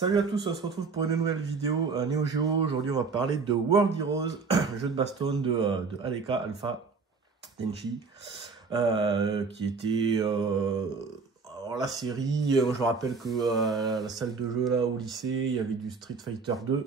Salut à tous, on se retrouve pour une nouvelle vidéo à Neo Geo. Aujourd'hui, on va parler de World Heroes, jeu de baston de, euh, Aleka Alpha Tenchi, euh, qui était euh, la série. je me rappelle que la salle de jeu là au lycée, il y avait du Street Fighter 2,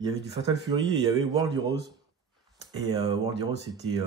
il y avait du Fatal Fury et il y avait World Heroes. Et World Heroes, c'était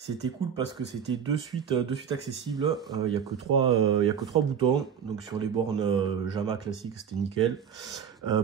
c'était cool parce que c'était de suite, de suite accessible. Il n'y a, que trois, a que trois boutons. Donc sur les bornes JAMA classiques, c'était nickel.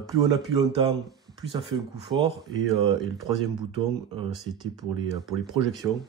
plus on appuie longtemps, plus ça fait un coup fort. Et, le troisième bouton, c'était pour les, pour les projections.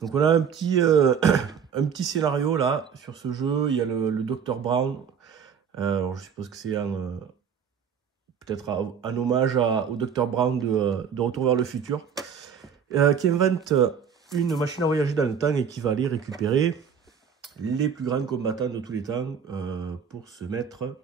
Donc on a un petit, un petit scénario là sur ce jeu. Il y a le, Dr Brown. alors je suppose que c'est un peut-être un, hommage au Dr Brown de, de Retour vers le futur. qui invente une machine à voyager dans le temps et qui va aller récupérer les plus grands combattants de tous les temps euh, pour se mettre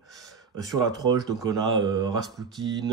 euh, sur la troche. Donc on a euh, Rasputin,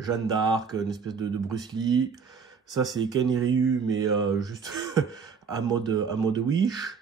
Jeanne d'Arc, une espèce de, Bruce Lee. Ça c'est Ken mais juste à mode, mode Wish.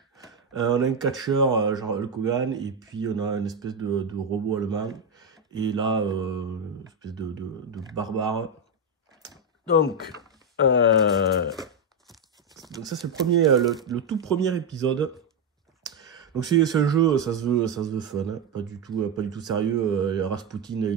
on a un catcheur, genre le Kogan, et puis on a une espèce de, robot allemand. Et là, une espèce de barbare. Donc, euh, donc ça c'est le premier, euh, le, tout premier épisode. Donc c'est un jeu, ça se veut, ça se veut fun, hein. pas du tout, pas du tout sérieux. Euh, Rasputin,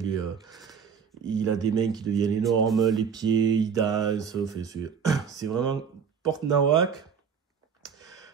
il a des mains qui deviennent énormes, les pieds, il danse, c'est vraiment porte nawak.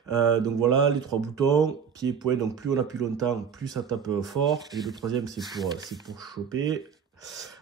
donc voilà, les trois boutons, pied, point, donc plus on appuie longtemps, plus ça tape fort. Et le troisième, c'est pour, pour choper.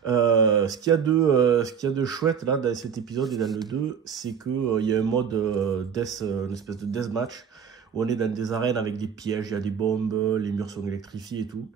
Euh, ce qu'il y, a de, euh, ce qu'il y a de chouette là dans cet épisode et dans le 2, c'est qu'il euh, y a un mode death, une espèce de death match où on est dans des arènes avec des pièges, il y a des bombes, les murs sont électrifiés et tout.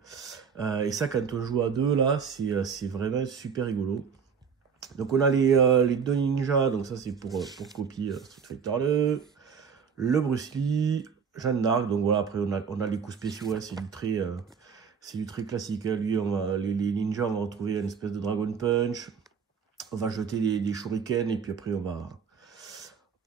et ça, quand on joue à deux, là, c'est vraiment super rigolo. Donc on a les, les deux ninjas, donc ça c'est pour, pour copier Street Fighter 2, le Bruce Lee, Jeanne d'Arc, donc voilà, après on a, on a les coups spéciaux, c'est du très c'est du très classique. Hein. Lui, on va, les, ninjas, on va retrouver une espèce de Dragon Punch. On va jeter des, shurikens et puis après, on va,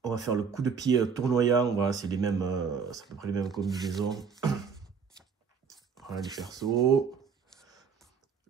on va faire le coup de pied euh, tournoyant. Voilà, c'est les mêmes, euh, c'est à peu près les mêmes combinaisons. voilà les persos.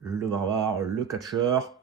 Le barbare, le catcheur,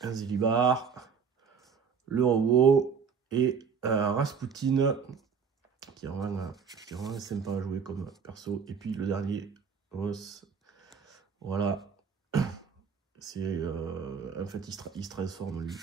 un Zilibar, le robot et euh, Rasputin qui est, vraiment, qui est vraiment sympa à jouer comme perso. Et puis le dernier, voilà. C'est euh, en fait il se, transforme lui.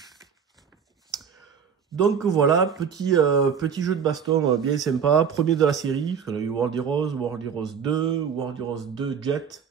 Donc voilà, petit, euh, petit jeu de baston euh, bien sympa. Premier de la série, parce qu'on a eu World Heroes, World Heroes 2, World Heroes 2 Jet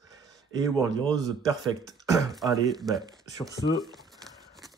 et World Heroes Perfect. Allez, ben, sur ce,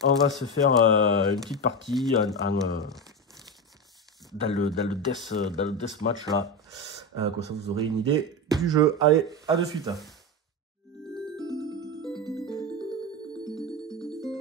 on va se faire une petite partie dans, le, dans, le death, dans le death match là. Euh, comme ça, vous aurez une idée du jeu. Allez, à de suite.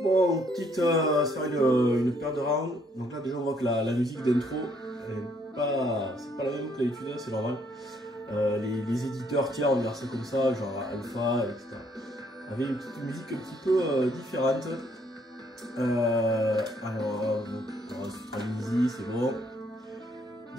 Bon, petite, euh, une, une, paire de rounds. Donc là, déjà, on voit que la, musique d'intro, c'est pas, pas la même que d'habitude, c'est normal. Euh, les, éditeurs tiers, on ça comme ça, genre Alpha, etc. Avait une petite musique un petit peu euh, différente. alors, on va c'est bon.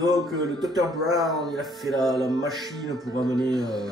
Donc euh, le Dr Brown, il a fait la, machine pour amener, euh,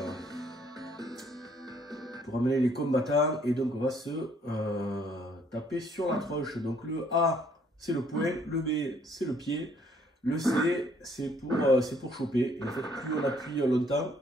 pour amener les combattants et donc on va se euh, taper sur la tronche. Donc le A c'est le poing, le B c'est le pied, le C c'est pour, c'est pour choper. Et en fait plus on appuie longtemps,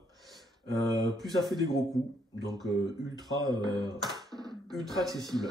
plus ça fait des gros coups. Donc ultra, ultra accessible.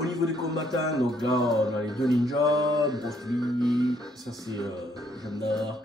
Au niveau des combattants, donc là on a les deux ninjas, Bruce Lee, ça c'est euh, Jeanne d'Arc,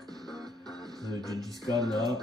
euh, Gengis Khan là,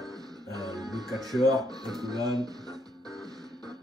euh, le catcheur, le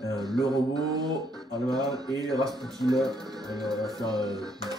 euh, le robot allemand et Rasputin. on va faire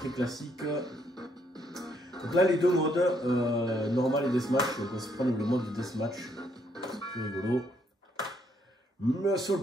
très classique. Donc là les deux modes, normal et deathmatch, donc on se prendre le mode de deathmatch, c'est plus rigolo. Muscle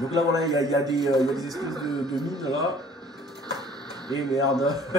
donc là, voilà, il y, a, des, euh, des espèces de, mines là. Et merde.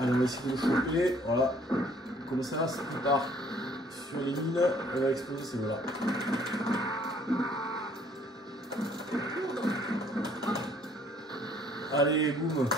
Allez, on va essayer de le choper. Voilà. Comme ça, ça part sur les mines. On va exploser celle-là. Allez, boum.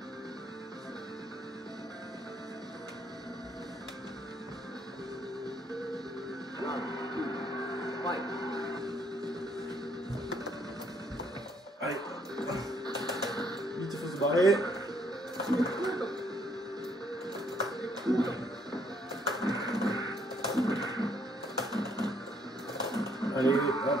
Allez, hop.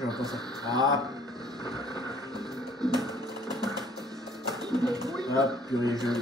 J'entends ça Ah Ah, purée, je... Je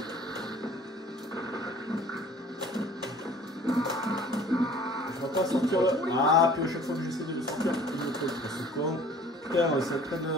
vais pas sortir là. Ah, puis à chaque fois que j'essaie de le sortir, il me pose con. Putain, c'est en train de...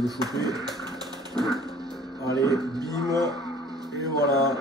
le choper. Allez, bim. Et voilà.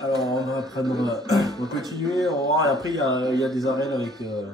Alors on va prendre, on va continuer, on va après il y a, il y a des arènes avec euh,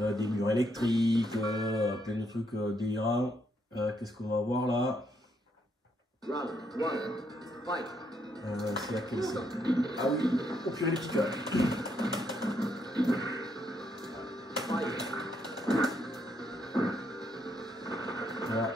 euh, des murs électriques, euh, plein de trucs délirants. Qu'est-ce qu'on va voir là? Euh, C'est laquelle c'est Ah oui, au purée cœurs. Fight. Voilà.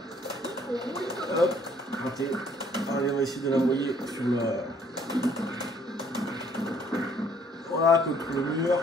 Hop, raté. Allez, on va essayer de l'envoyer sur le... Voilà, contre le mur.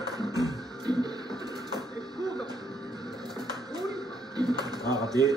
Ah, raté.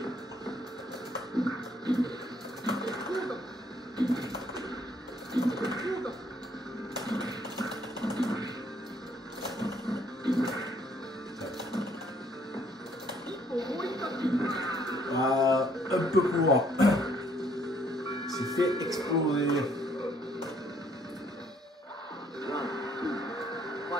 Fait exploser.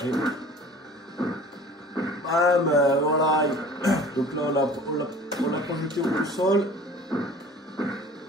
Allez. Bam, euh, voilà. Donc là, on l'a projeté au sol.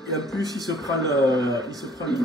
Et en plus, il se prend le, il se prend le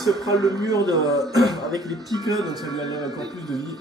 se prend le mur de, avec les petits queues, donc ça lui enlève encore plus de vie.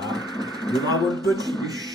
Ah. Le Dragon Punch,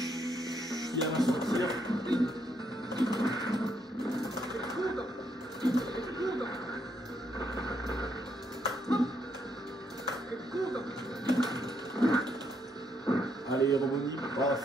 Rebondis, paf.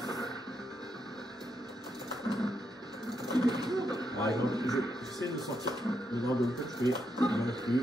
Ah, je- je- J'essaie de sortir le Dragon Punch, mais non plus.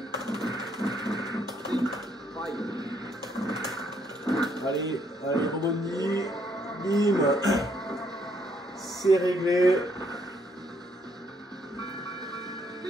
Fight. Allez, allez, rebondis. Bim. C'est réglé.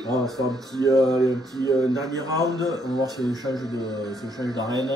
On va se faire un petit, euh, un petit euh, dernier round. On va voir si on change d'arène.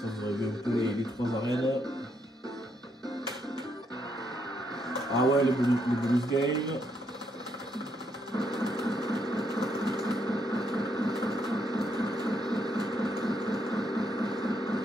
Ça vous avez vu les, trois arènes. Ah ouais, les bonus, les bonus games.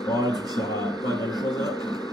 Bon, le truc sert à pas grand chose.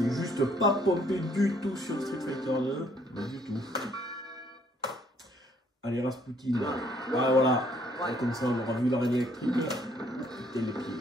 C'est juste pas pompé du tout sur Street Fighter 2. Pas du tout. Allez, Rasputin. Ah, voilà. Et comme ça, on aura vu l'araignée électrique. Putain, les pieds.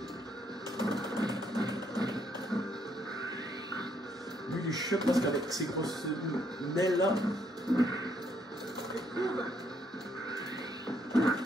Lui, il est parce qu'avec ses grosses nails là.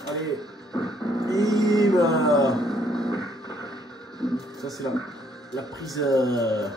Allez. Bim Ça, c'est la, la prise. euh,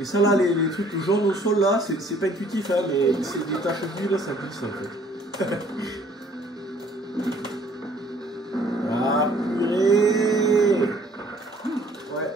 Et ça là, les, trucs jaunes au sol là, c'est pas intuitif, hein, mais c'est des taches d'huile, ça glisse en fait. ah purée Ouais.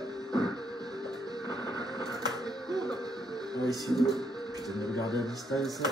On va essayer. Putain, de regarder à distance.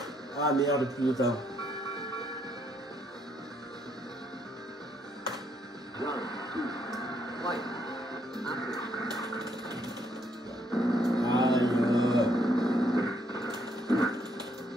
Ah merde, plus de temps.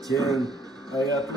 Tiens. Allez, là, tout.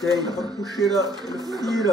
Putain, il a pas touché là, le fil.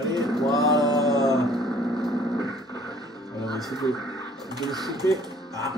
Allez, voilà. Alors, on va essayer de, de le choper. Ah.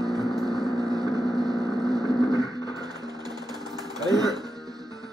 Allez.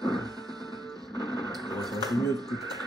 Bon, ça va être mieux. que-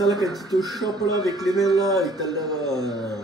Ça là, quand là avec les mains là, il t'enlève. euh,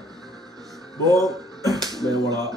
Bon, ben voilà,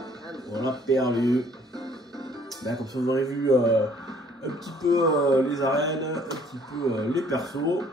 on a perdu. Ben, comme ça, vous aurez vu euh, un petit peu euh, les arènes, un petit peu euh, les persos.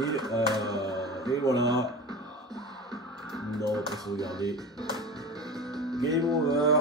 Et, et voilà. Non, on va pas. Game over.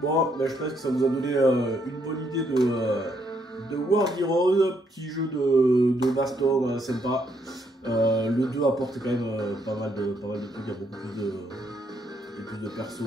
Bon, ben, je pense que ça vous a donné une bonne idée de, de World Heroes, petit jeu de, de baston euh, sympa. Euh, le 2 apporte quand même euh, pas, mal de, pas mal de trucs, il y a beaucoup plus de, plus de persos,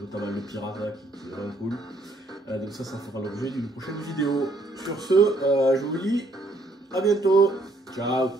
notamment le pirate qui, est vraiment cool. Donc ça, ça fera l'objet d'une prochaine vidéo. Sur ce, je vous dis à bientôt. Ciao